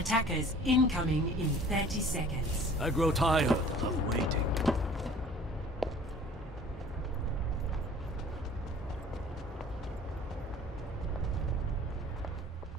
Attackers incoming in 30 seconds. I grow tired of waiting.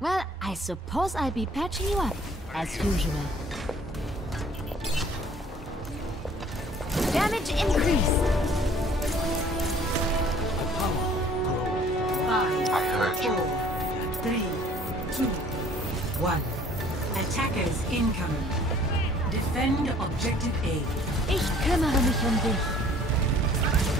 Well, I suppose I'll be patching you up, as usual. Damage increase. Five, I heard you. four, three, two, one. Attackers incoming. Defend objective A. Ich kümmere mich um dich.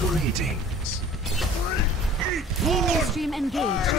Greetings. Healing stream engaged.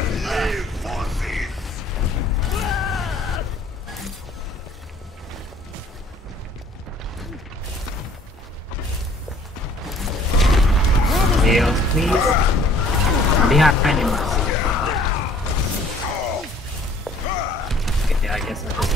Heals, please. Behind him. Okay, I guess I just...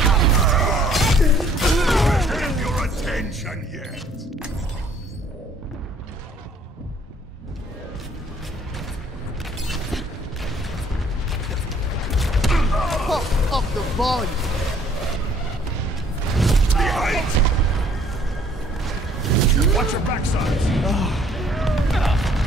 Your attention yet? Up the volume. Behind! Watch your backsides!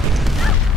Ah!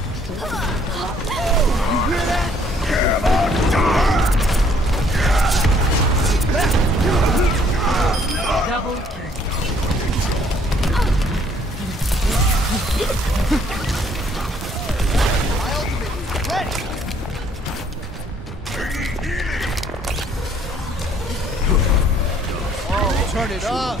Turn it up.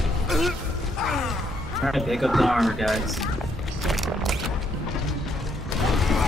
To pick up the armor, guys.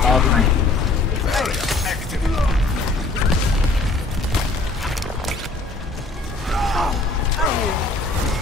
All night.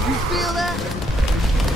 You feel that?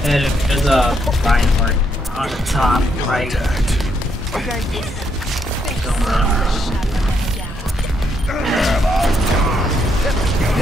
And there's a Reinhardt on the top right. Okay. Somewhere.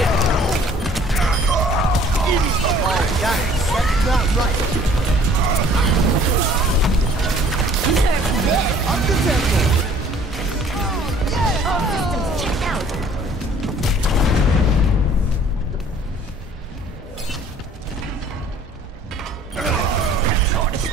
Oh,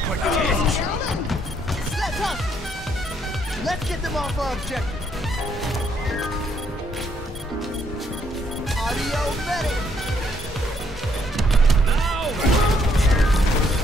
Let's hustle. Let's get them off our objective. Audio ready.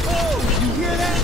Oh, you hear that?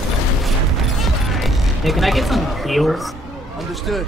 Hey, can I get some healers? Understood.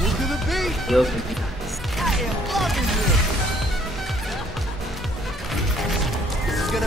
Move to the beat. Heals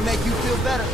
make you feel better.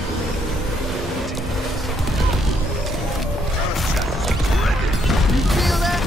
You feel that?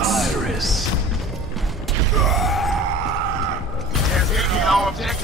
Iris. They're taking our objective!